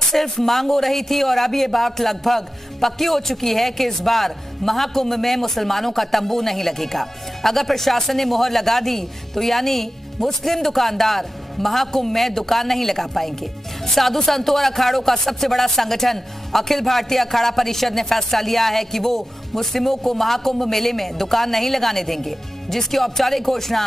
सिर्फ़ मांग हो रही थी और अब ये बात लगभग पक्की हो चुकी है कि इस बार महाकुंभ में मुसलमानों का तंबू नहीं लगेगा। अगर प्रशासन ने मोहर लगा दी तो यानी मुस्लिम दुकानदार महाकुंभ में दुकान नहीं लगा पाएँगे। साधु संतों और अखाड़ों का सबसे बड़ा संगठन अखिल भारतीय अखाड़ा परिषद ने फैसला लिया है कि वो मुस्लिमों को महाकुंभ मेले में दुकान नहीं लगाने देंगे, जिसकी औपचारिक घोषणा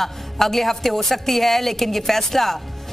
अगले हफ़्ते हो सकती है, लेकिन ये फैसला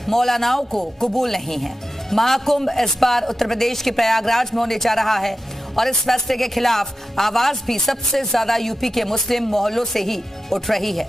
मौलानाओं को कबूल नहीं है। महाकुंभ इस बार उत्तर प्रदेश के प्रयागराज में होने जा रहा है और इस फैसले के खिलाफ आवाज़ भी सबसे ज़्यादा यूपी के मुस्लिम मोहल्लों से ही उठ रही है।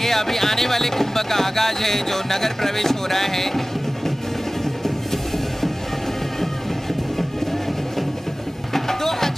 ये अभी आने वाले कुंभ का आगाज़ है, जो नगर प्रवेश हो रहा है।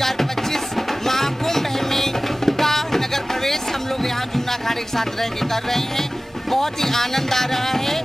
2025 महाकुंभ में का नगर प्रवेश हम लोग यहाँ जूना खाड़े के साथ रह के कर रहे हैं। बहुत ही आनंद आ रहा है।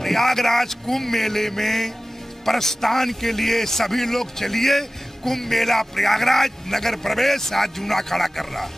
प्रयागराज कुंभ मेले में प्रस्थान के लिए सभी लोग चलिए। कुंभ मेला प्रयागराज नगर प्रवेश आज जूना खड़ा कर रहा।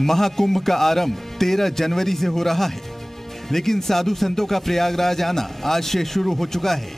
महाकुंभ का आरंभ 13 जनवरी से हो रहा है। लेकिन साधु संतों का प्रयागराज आना आज से शुरू हो चुका है।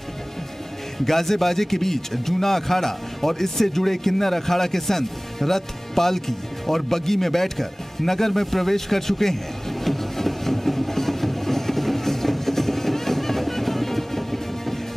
गाजे बाजे के बीच जूना अखाड़ा और इससे जुड़े किन्नर अखाड़ा के संत रथ, पालकी और बग्गी में बैठकर नगर में प्रवेश कर चुके हैं।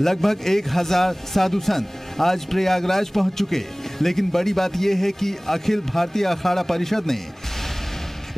लगभग एक हज़ार साधु संत आज प्रयागराज पहुँच चुके, लेकिन बड़ी बात यह है कि अखिल भारतीय अखाड़ा परिषद ने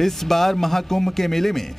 इस बार महाकुंभ के मेले में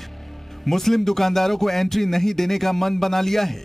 मुस्लिम दुकानदारों को एंट्री नहीं देने का मन बना लिया है।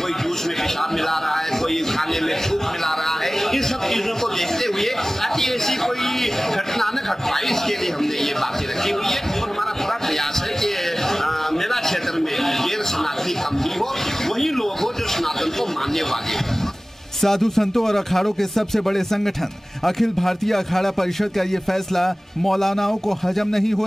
कोई जूस में पेशाब मिला रहा है कोई खाने में थूक मिला रहा है इन सब चीज़ों को देखते हुए ताकि ऐसी कोई घटना न घट पाए इसके लिए हमने ये बातें रखी हुई है। और हमारा पूरा प्रयास है कि आ, मेरा क्षेत्र में गैर सनातनी कम भी हो वही लोग हो जो सनातन को मानने वाले हो। साधु संतों और अखाड़ों के सबसे बड़े संगठन अखिल भारतीय अखाड़ा परिषद का ये फैसला मौलानाओं को हजम नहीं हो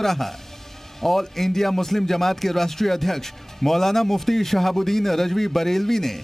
रहा। ऑल इंडिया मुस्लिम जमात के राष्ट्रीय अध्यक्ष मौलाना मुफ्ती शहाबुद्दीन रजवी बरेलवी ने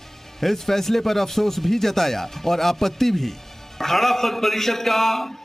इस फैसले पर अफसोस भी जताया और आपत्ति भी। अखाड़ा परिषद का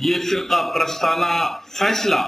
ये फिरका प्रस्ताना फैसला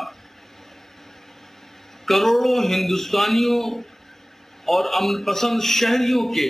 करोड़ों हिंदुस्तानियों और अमन पसंद शहरियों के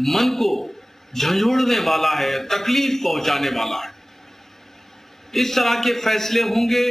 मन को झंझोड़ने वाला है, तकलीफ़ पहुँचाने वाला है। इस तरह के फैसले होंगे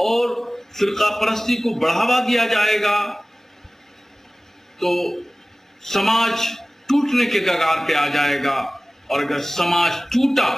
और फिरका परस्ती को बढ़ावा दिया जाएगा तो समाज टूटने के कगार पे आ जाएगा। और अगर समाज टूटा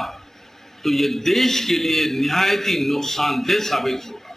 तो ये देश के लिए निहायती नुकसानदेह साबित होगा।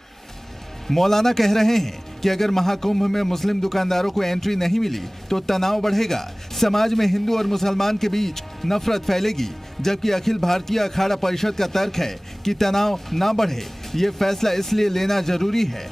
मौलाना कह रहे हैं कि अगर महाकुंभ में मुस्लिम दुकानदारों को एंट्री नहीं मिली तो तनाव बढ़ेगा। समाज में हिंदू और मुसलमान के बीच नफरत फैलेगी। जबकि अखिल भारतीय अखाड़ा परिषद का तर्क है कि तनाव ना बढ़े, ये फैसला इसलिए लेना ज़रूरी है।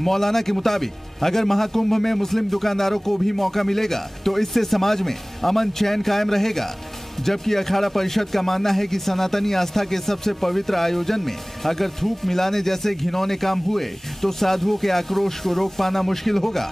मौलाना के मुताबिक, अगर महाकुंभ में मुस्लिम दुकानदारों को भी मौका मिलेगा तो इससे समाज में अमन चैन कायम रहेगा। जबकि अखाड़ा परिषद का मानना है कि सनातनी आस्था के सबसे पवित्र आयोजन में अगर थूक मिलाने जैसे घिनौने काम हुए तो साधुओं के आक्रोश को रोक पाना मुश्किल होगा।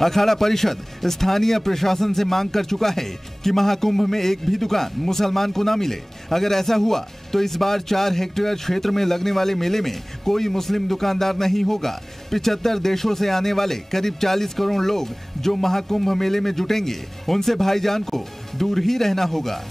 अखाड़ा परिषद स्थानीय प्रशासन से मांग कर चुका है कि महाकुंभ में एक भी दुकान मुसलमान को ना मिले। अगर ऐसा हुआ तो इस बार चार हेक्टेयर क्षेत्र में लगने वाले मेले में कोई मुस्लिम दुकानदार नहीं होगा। पिछहत्तर देशों से आने वाले करीब 40 करोड़ लोग जो महाकुंभ मेले में जुटेंगे, उनसे भाईजान को दूर ही रहना होगा।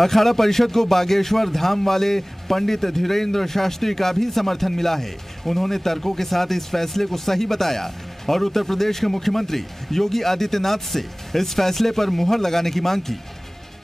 अखाड़ा परिषद को बागेश्वर धाम वाले पंडित धीरेन्द्र शास्त्री का भी समर्थन मिला है। उन्होंने तर्कों के साथ इस फैसले को सही बताया और उत्तर प्रदेश के मुख्यमंत्री योगी आदित्यनाथ से इस फैसले पर मुहर लगाने की मांग की।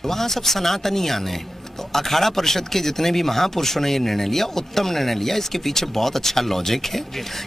वहाँ सब सनातनी आने हैं। तो अखाड़ा परिषद के जितने भी महापुरुषों ने ये निर्णय लिया उत्तम निर्णय लिया इसके पीछे बहुत अच्छा लॉजिक है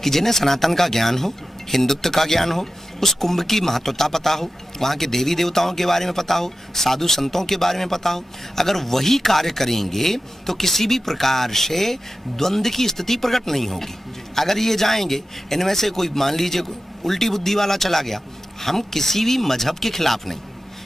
कि जिन्हें सनातन का ज्ञान हो हिंदुत्व का ज्ञान हो उस कुंभ की महत्वता पता हो वहाँ के देवी देवताओं के बारे में पता हो साधु संतों के बारे में पता हो अगर वही कार्य करेंगे तो किसी भी प्रकार से द्वंद्व की स्थिति प्रकट नहीं होगी। अगर ये जाएँगे इनमें से कोई मान लीजिए उल्टी बुद्धि वाला चला गया हम किसी भी मज़हब के खिलाफ नहीं।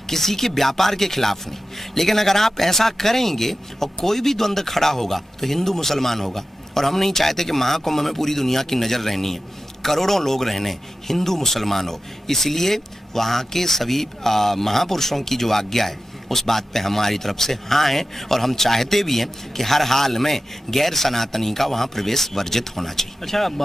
किसी के व्यापार के खिलाफ नहीं। लेकिन अगर आप ऐसा करेंगे और कोई भी द्वंद्व खड़ा होगा तो हिंदू मुसलमान होगा। और हम नहीं चाहते कि महाकुंभ में पूरी दुनिया की नज़र रहनी है। करोड़ों लोग रहने हिंदू मुसलमान हो। इसलिए वहाँ के सभी महापुरुषों की जो आज्ञा है उस बात पे हमारी तरफ़ से हाँ है। और हम चाहते भी हैं कि हर हाल में गैर सनातनी का वहाँ प्रवेश वर्जित होना चाहिए। अच्छा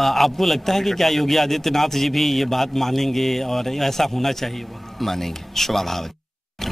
आपको लगता है कि क्या योगी आदित्यनाथ जी भी ये बात मानेंगे और ऐसा होना चाहिए? वहाँ मानेंगे। शुभाभाव।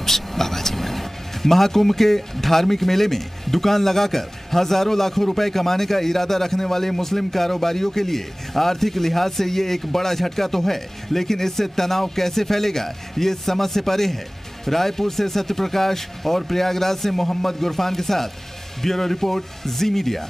से बाबा जी मानेंगे महाकुंभ के धार्मिक मेले में दुकान लगाकर हज़ारों लाखों रुपए कमाने का इरादा रखने वाले मुस्लिम कारोबारियों के लिए आर्थिक लिहाज से ये एक बड़ा झटका तो है, लेकिन इससे तनाव कैसे फैलेगा, ये समझ से परे है। रायपुर से सत्यप्रकाश और प्रयागराज से मोहम्मद गुरफान के साथ ब्यूरो रिपोर्ट, जी मीडिया।